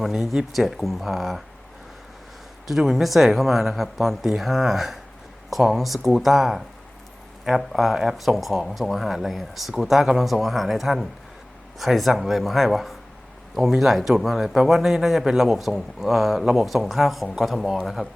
วันนี้ 27 กุมภาจู่ๆมีเมสเซจเข้ามานะครับ ตอนตีห้าของสกูต้าแอปอแอปส่งของส่งอาหารอะไรเงี้ยสกูต้ากำลังส่งอาหารให้ท่าน ใครสั่งเลยมาให้วะโอ้มีหลายจุดมากเลย แปลว่านี่น่าจะเป็นระบบส่งระบบส่งค่าของกทมนะครับ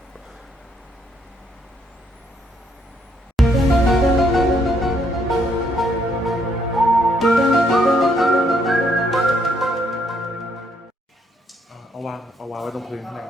เอาวางเอาวางไว้ตรงพื้นข้างใน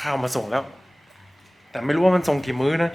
ข้าวมาส่งแล้ว แต่ไม่รู้ว่ามันส่งกี่มื้อนะ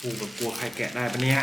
กูแบบกลัวใครแกะได้ปะเนี่ย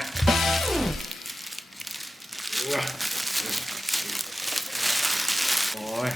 โอ้ย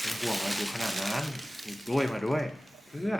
เป็นห่วงอะไรกูขนาดนั้นมีกล้วยมาด้วย เพื่อ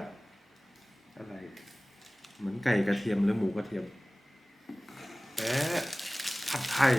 อะไร เหมือนไก่กระเทียมหรือหมูกระเทียมแปะผัดไทย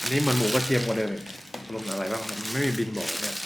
อันนี้เหมือนหมูกระเทียมกว่าเดิมลมอะไรบ้างครับมันไม่มีบินบอกเนี่ย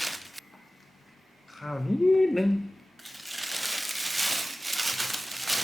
ข้าวนิดนึง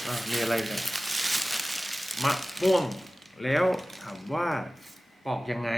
อ่ามีอะไรเนี่ย มะม่วง แล้วถามว่าปอกยังไง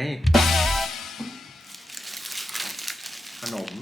ขนม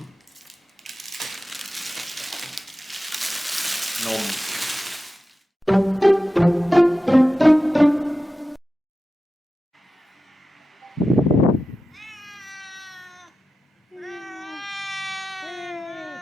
นม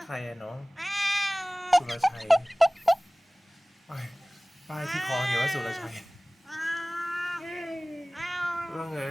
ใครอะน้อง สุรชัย ป้ายป้ายที่คอเขียนว่าสุรชัย ว่าไง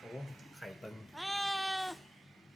โอ้ไข่ตึง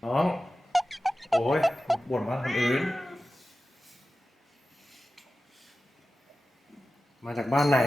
น้อง โอ้ยบ่นว่าคนอื่น มาจากบ้านไหน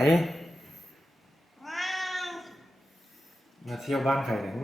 มาเที่ยวบ้านใครหนึ่ง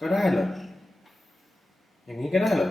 ก็ได้เหรอ อย่างนี้ก็ได้เหรอ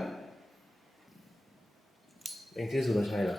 เองชื่อสุรชัยเหรอ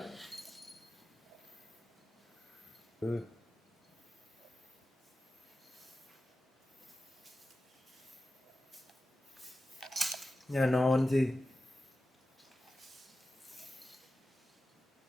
เอออย่านอนสิ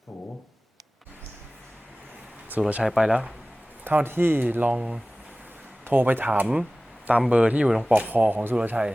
โถ สุรชัยไปแล้ว เท่าที่ลองโทรไปถามตามเบอร์ที่อยู่ตรงปลอกคอของสุรชัย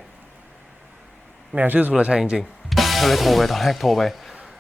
แมวชื่อสุรชัยจริงๆก็เลยโทรไปตอนแรกโทรไป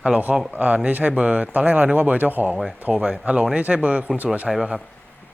ฮัลโหลครับอ่านี่ใช่เบอร์ ตอนแรกเรานึกว่าเบอร์เจ้าของเลยโทรไป ฮัลโหล นี่ใช่เบอร์คุณสุรชัยป่ะครับ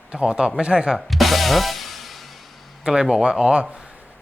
เจ้าของตอบไม่ใช่ค่ะก็ฮะก็เลยบอกว่า อ๋อ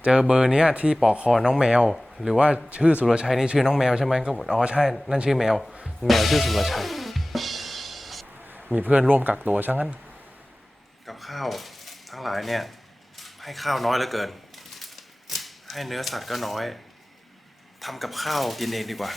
เจอเบอร์เนี้ยที่ปอกคอน้องแมว หรือว่าชื่อสุรชัยนี่ชื่อน้องแมวใช่ไหมก็บอกอ๋อ ใช่ นั่นชื่อแมว แมวชื่อสุรชัย มีเพื่อนร่วมกักตัวช่างนั้น กับข้าวทั้งหลายเนี่ย ให้ข้าวน้อยเหลือเกิน ให้เนื้อสัตว์ก็น้อย ทำกับข้าวกินเองดีกว่า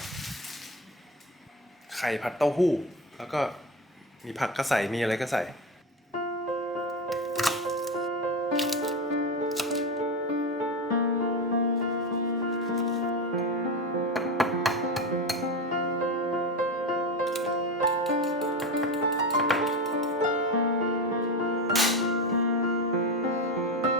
ไข่ผัดเต้าหู้ แล้วก็มีผักก็ใส่มีอะไรก็ใส่